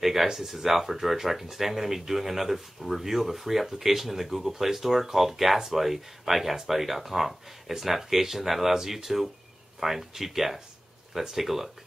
Hey guys, this is Alfred George Truck, and today I'm going to be doing another review of a free application in the Google Play Store called Gas Buddy by GasBuddy.com. It's an application that allows you to find cheap gas. Let's take a look.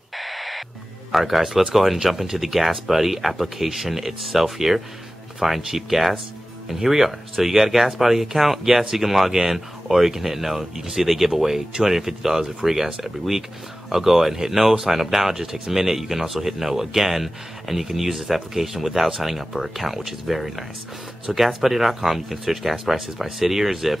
Alright guys, so let's go ahead and jump into the Gas Buddy application itself here. Find cheap gas. And here we are. So you got a Gas Buddy account. Yes, you can log in or you can hit no. You can see they give away $250 of free gas every week. I'll go ahead and hit no, sign up now, it just takes a minute. You can also hit no again, and you can use this application without signing up for an account, which is very nice. So gasbuddy.com, you can search gas prices by city or zip,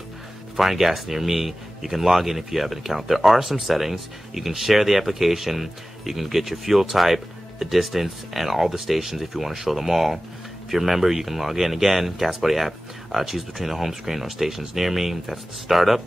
find gas near me. You can log in if you have an account. There are some settings. You can share the application, you can get your fuel type, the distance, and all the stations if you want to show them all. If you're a member, you can log in again, Gas Buddy app, uh, choose between the home screen or stations near me. That's the startup.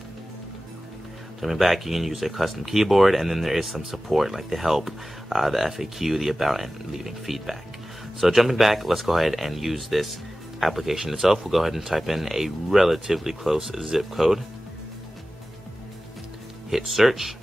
Coming back, you can use a custom keyboard, and then there is some support like the help, uh, the FAQ, the about, and leaving feedback. So jumping back, let's go ahead and use this application itself. We'll go ahead and type in a relatively close zip code. Hit search.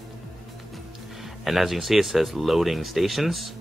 And as you can see, it says loading stations.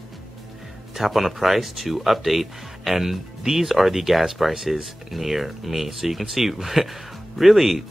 Tap on a price to update, and these are the gas prices near me. So you can see really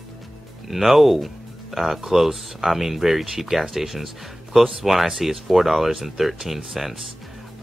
no uh, close, I mean very cheap gas stations. The closest one I see is $4.13.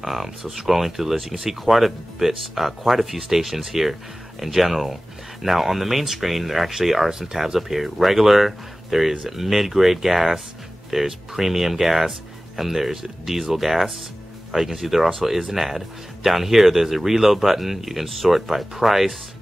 Um, so scrolling through the list, you can see quite a bit, uh, quite a few stations here in general. Now on the main screen, there actually are some tabs up here. Regular, there is mid-grade gas, there's premium gas, and there's diesel gas. Uh, you can see there also is an ad. Down here, there's a reload button. You can sort by price,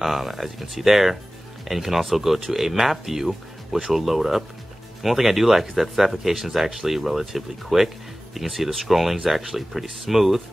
um, as you can see there. And you can also go to a map view, which will load up. One thing I do like is that this application is actually relatively quick. You can see the scrolling is actually pretty smooth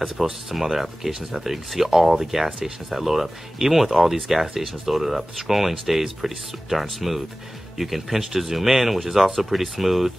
as opposed to some other applications out there. You can see all the gas stations that load up. Even with all these gas stations loaded up, the scrolling stays pretty darn smooth. You can pinch to zoom in, which is also pretty smooth.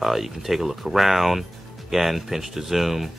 Uh, you can take a look around. Again, pinch to zoom.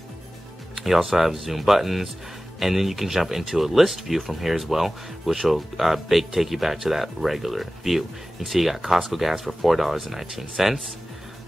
You also have zoom buttons and then you can jump into a list view from here as well, which will uh, bake, take you back to that regular view. You can see you got Costco gas for $4.19.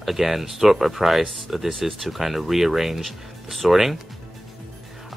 Again, sort by price. This is to kind of rearrange the sorting.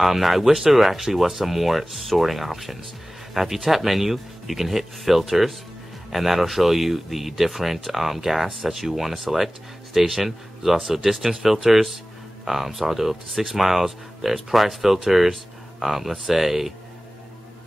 Um, now, I wish there actually was some more sorting options. Now, if you tap menu, you can hit filters, and that'll show you the different um, gas that you want to select. Station. There's also distance filters. Um, so I'll do up to six miles. There's price filters um, let's say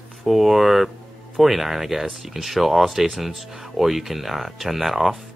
for 49 I guess you can show all stations or you can uh, turn that off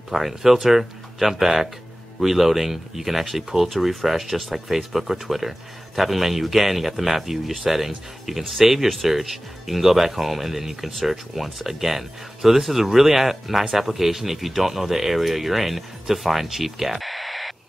applying the filter jump back reloading you can actually pull to refresh just like Facebook or Twitter. Tapping menu again you got the map view your settings. You can save your search you can go back home and then you can search once again. So this is a really nice application if you don't know the area you're in to find cheap gas.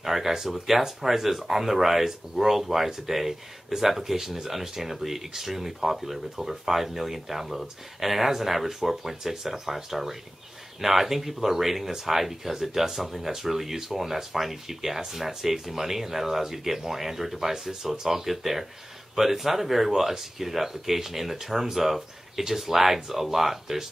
Alright guys, so with gas prices on the rise worldwide today, this application is understandably extremely popular with over 5 million downloads, and it has an average 4.6 out of 5 star rating. Now I think people are rating this high because it does something that's really useful and that's finding cheap gas and that saves you money and that allows you to get more Android devices, so it's all good there. But it's not a very well executed application in the terms of it just lags a lot. There's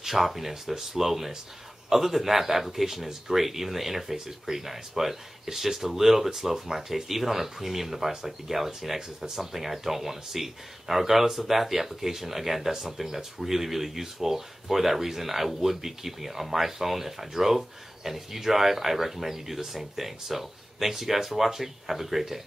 choppiness, there's slowness. Other than that, the application is great. Even the interface is pretty nice, but it's just a little bit slow for my taste. Even on a premium device like the Galaxy Nexus, that's something I don't want to see. Now, regardless of that, the application, again, does something that's really, really useful. For that reason, I would be keeping it on my phone if I drove, and if you drive, I recommend you do the same thing. So, thanks you guys for watching. Have a great day.